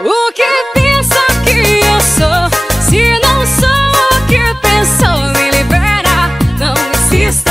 O que pensa que eu sou? Se não sou o que pensou, me libera, não insista.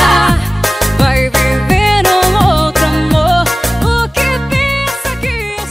Vai viver um outro amor. O que pensa que eu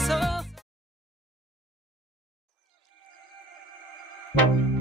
sou?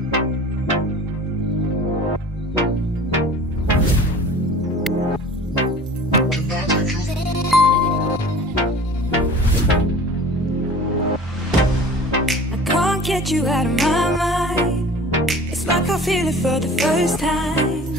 Get you out of my mind. It's like I feel it for the first time.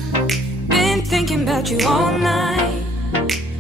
Been thinking about you all night.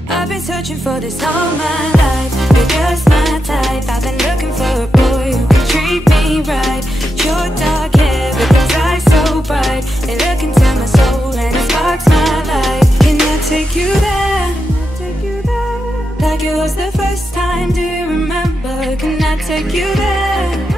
I've been searching for this all my life. You're just my type. I've been looking for a boy who can treat me right. Your dark hair with those eyes so bright. They look into my soul and it sparks my life. Can I take you there? Take you there? Like it was the first time. Do you remember? Can I take you there?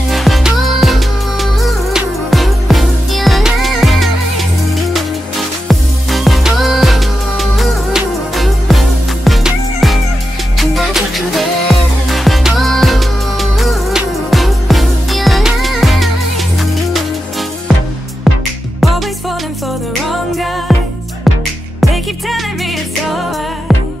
Keep telling me it's alright.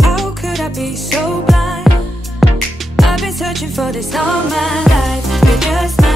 How could I be so blind? I've been searching for this all my life. You're just